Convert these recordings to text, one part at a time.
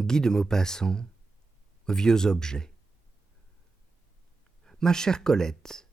Guy de Maupassant, Vieux objets. Ma chère Colette,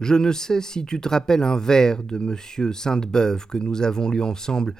je ne sais si tu te rappelles un vers de Monsieur Sainte-Beuve que nous avons lu ensemble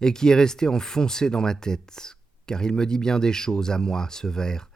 et qui est resté enfoncé dans ma tête, car il me dit bien des choses à moi, ce vers,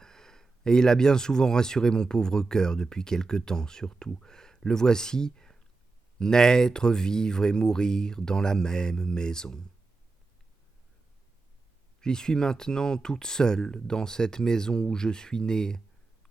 et il a bien souvent rassuré mon pauvre cœur depuis quelque temps surtout. Le voici Naître, vivre et mourir dans la même maison. J'y suis maintenant toute seule dans cette maison où je suis née,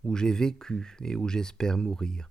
où j'ai vécu et où j'espère mourir.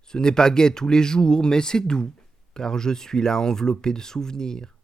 Ce n'est pas gai tous les jours, mais c'est doux, car je suis là enveloppé de souvenirs.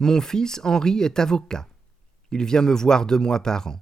Mon fils Henri est avocat. Il vient me voir deux mois par an.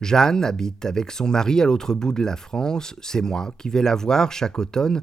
Jeanne habite avec son mari à l'autre bout de la France, c'est moi qui vais la voir chaque automne.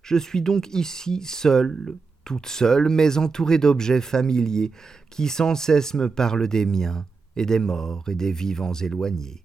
Je suis donc ici seule, toute seule, mais entourée d'objets familiers qui sans cesse me parlent des miens, et des morts et des vivants éloignés.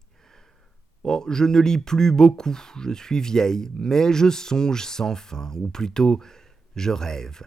Oh, je ne lis plus beaucoup, je suis vieille, mais je songe sans fin, ou plutôt je rêve.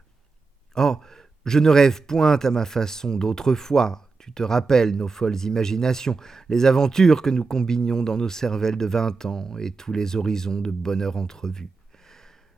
Oh, je ne rêve point à ma façon d'autrefois. Tu te rappelles nos folles imaginations, les aventures que nous combinions dans nos cervelles de vingt ans et tous les horizons de bonheur entrevus.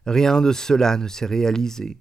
Rien de cela ne s'est réalisé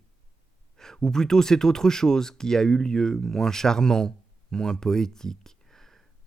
ou plutôt c'est autre chose qui a eu lieu, moins charmant, moins poétique,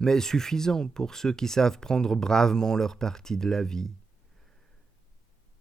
mais suffisant pour ceux qui savent prendre bravement leur partie de la vie.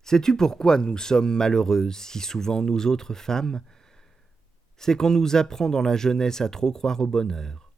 Sais-tu pourquoi nous sommes malheureuses si souvent, nous autres femmes? C'est qu'on nous apprend dans la jeunesse à trop croire au bonheur.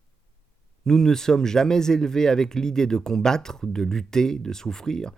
Nous ne sommes jamais élevés avec l'idée de combattre, de lutter, de souffrir,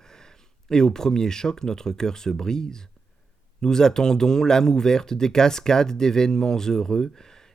et au premier choc notre cœur se brise. Nous attendons l'âme ouverte des cascades d'événements heureux.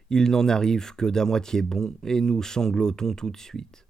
Il n'en arrive que d'à moitié bon, et nous sanglotons tout de suite.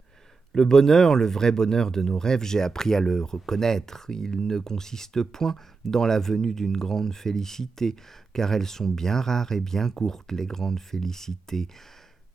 Le bonheur, le vrai bonheur de nos rêves, j'ai appris à le reconnaître. Il ne consiste point dans la venue d'une grande félicité, car elles sont bien rares et bien courtes, les grandes félicités.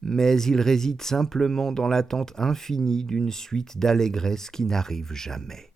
Mais il réside simplement dans l'attente infinie d'une suite d'allégresse qui n'arrive jamais.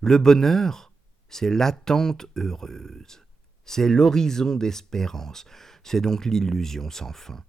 Le bonheur, c'est l'attente heureuse, c'est l'horizon d'espérance, c'est donc l'illusion sans fin.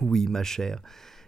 Oui, ma chère,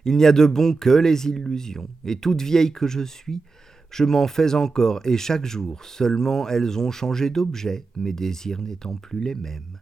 il n'y a de bon que les illusions, et toute vieille que je suis, je m'en fais encore, et chaque jour, seulement elles ont changé d'objet, mes désirs n'étant plus les mêmes.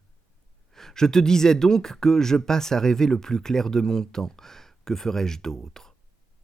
Je te disais donc que je passe à rêver le plus clair de mon temps. Que ferais-je d'autre?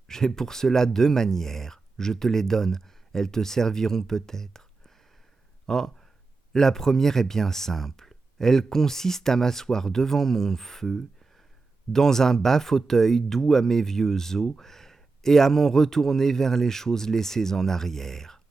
J'ai pour cela deux manières, je te les donne, elles te serviront peut-être. Oh, la première est bien simple. Elle consiste à m'asseoir devant mon feu, dans un bas fauteuil doux à mes vieux os, et à m'en retourner vers les choses laissées en arrière.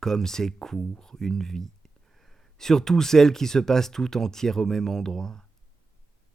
Comme c'est court, une vie, surtout celle qui se passe tout entière au même endroit.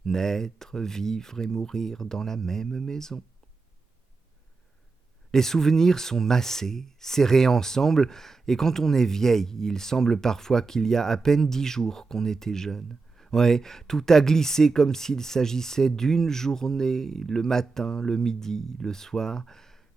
Naître, vivre et mourir dans la même maison. Les souvenirs sont massés, serrés ensemble, et quand on est vieille, il semble parfois qu'il y a à peine dix jours qu'on était jeune. Ouais, tout a glissé comme s'il s'agissait d'une journée, le matin, le midi, le soir,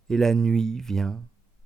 et la nuit vient,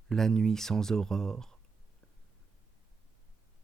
la nuit sans aurore.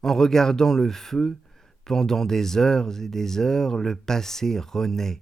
En regardant le feu, pendant des heures et des heures, le passé renaît,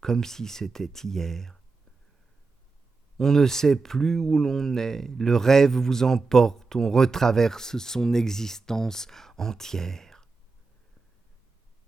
comme si c'était hier. On ne sait plus où l'on est, le rêve vous emporte, on retraverse son existence entière.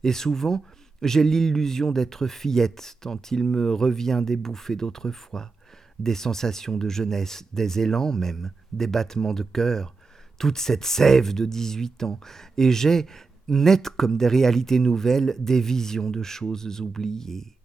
Et souvent, j'ai l'illusion d'être fillette, tant il me revient des bouffées d'autrefois, des sensations de jeunesse, des élans même, des battements de cœur, toute cette sève de dix-huit ans, et j'ai, nettes comme des réalités nouvelles, des visions de choses oubliées.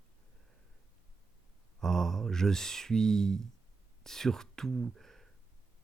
Oh, je suis surtout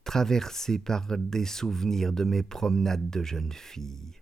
traversé par des souvenirs de mes promenades de jeune fille.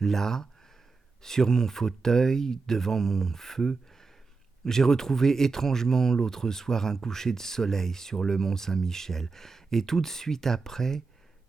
Là, sur mon fauteuil, devant mon feu, j'ai retrouvé étrangement l'autre soir un coucher de soleil sur le mont Saint-Michel, et tout de suite après,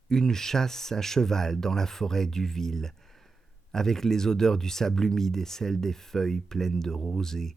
une chasse à cheval dans la forêt du Ville, avec les odeurs du sable humide et celles des feuilles pleines de rosée,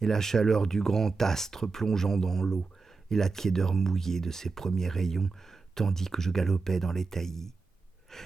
et la chaleur du grand astre plongeant dans l'eau, et la tiédeur mouillée de ses premiers rayons, tandis que je galopais dans les taillis.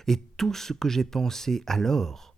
Et tout ce que j'ai pensé alors,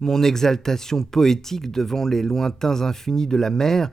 mon exaltation poétique devant les lointains infinis de la mer,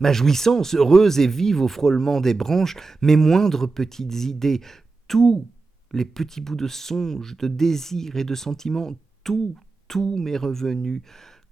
ma jouissance heureuse et vive au frôlement des branches, mes moindres petites idées, tous les petits bouts de songe, de désir et de sentiment, tout, tout m'est revenu,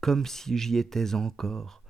comme si j'y étais encore,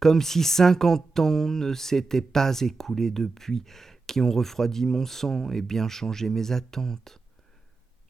comme si cinquante ans ne s'étaient pas écoulés depuis, qui ont refroidi mon sang et bien changé mes attentes.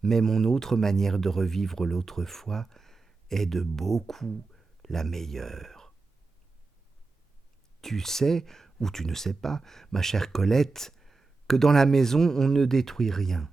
Mais mon autre manière de revivre l'autrefois est de beaucoup la meilleure. Tu sais, ou tu ne sais pas, ma chère Colette, que dans la maison on ne détruit rien.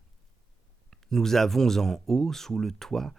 Nous avons en haut, sous le toit,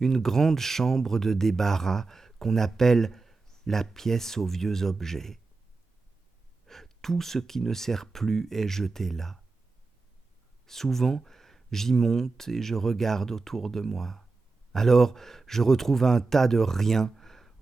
une grande chambre de débarras qu'on appelle la pièce aux vieux objets. Tout ce qui ne sert plus est jeté là. Souvent, j'y monte et je regarde autour de moi. Alors, je retrouve un tas de rien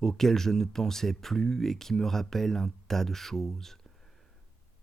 auxquels je ne pensais plus et qui me rappellent un tas de choses.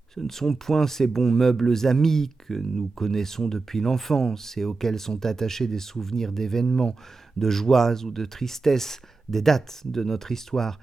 Ce ne sont point ces bons meubles amis que nous connaissons depuis l'enfance et auxquels sont attachés des souvenirs d'événements, de joies ou de tristesses, des dates de notre histoire,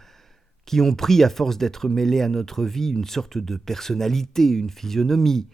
qui ont pris, à force d'être mêlés à notre vie, une sorte de personnalité, une physionomie,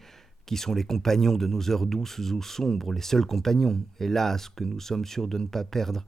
qui sont les compagnons de nos heures douces ou sombres, les seuls compagnons, hélas, que nous sommes sûrs de ne pas perdre,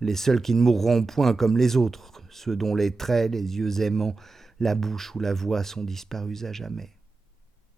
les seuls qui ne mourront point comme les autres, ceux dont les traits, les yeux aimants, la bouche ou la voix sont disparus à jamais.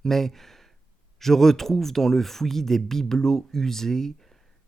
Mais je retrouve dans le fouillis des bibelots usés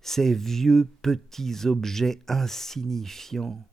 ces vieux petits objets insignifiants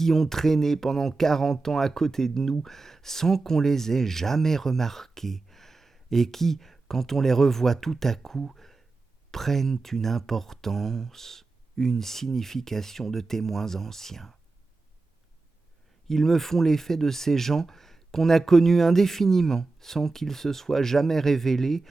qui ont traîné pendant quarante ans à côté de nous sans qu'on les ait jamais remarqués, et qui, quand on les revoit tout à coup, prennent une importance, une signification de témoins anciens. Ils me font l'effet de ces gens qu'on a connus indéfiniment, sans qu'ils se soient jamais révélés,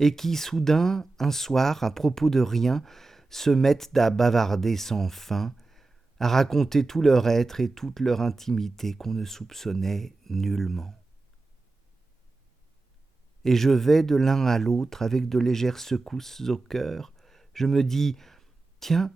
et qui soudain, un soir, à propos de rien, se mettent à bavarder sans fin, à raconter tout leur être et toute leur intimité qu'on ne soupçonnait nullement. Et je vais de l'un à l'autre avec de légères secousses au cœur. Je me dis Tiens,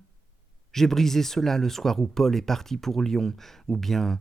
j'ai brisé cela le soir où Paul est parti pour Lyon, ou bien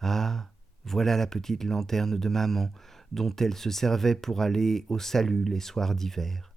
Ah, voilà la petite lanterne de maman, dont elle se servait pour aller au salut les soirs d'hiver.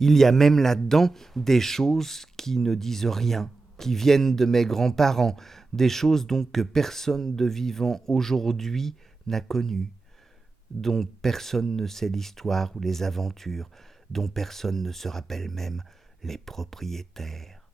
Il y a même là-dedans des choses qui ne disent rien, qui viennent de mes grands-parents, des choses donc que personne de vivant aujourd'hui n'a connues, dont personne ne sait l'histoire ou les aventures, dont personne ne se rappelle même les propriétaires.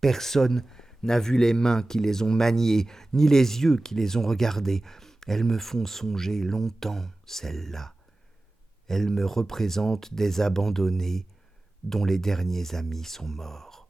Personne n'a vu les mains qui les ont maniées, ni les yeux qui les ont regardées. Elles me font songer longtemps, celles-là. Elles me représentent des abandonnés dont les derniers amis sont morts.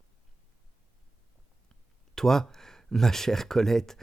Toi, ma chère Colette,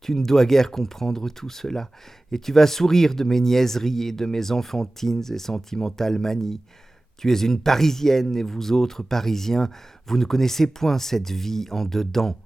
tu ne dois guère comprendre tout cela, et tu vas sourire de mes niaiseries et de mes enfantines et sentimentales manies. Tu es une Parisienne, et vous autres Parisiens, vous ne connaissez point cette vie en dedans,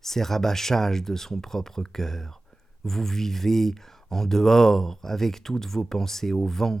ces rabâchages de son propre cœur. Vous vivez en dehors, avec toutes vos pensées au vent.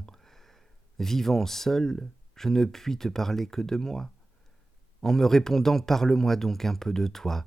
Vivant seul, je ne puis te parler que de moi. En me répondant, parle-moi donc un peu de toi,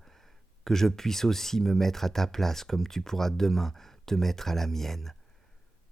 que je puisse aussi me mettre à ta place comme tu pourras demain te mettre à la mienne.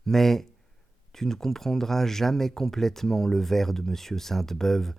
Mais tu ne comprendras jamais complètement le vers de M. Sainte-Beuve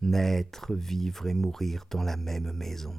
naître, vivre et mourir dans la même maison.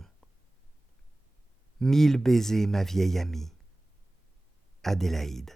Mille baisers, ma vieille amie. Adélaïde.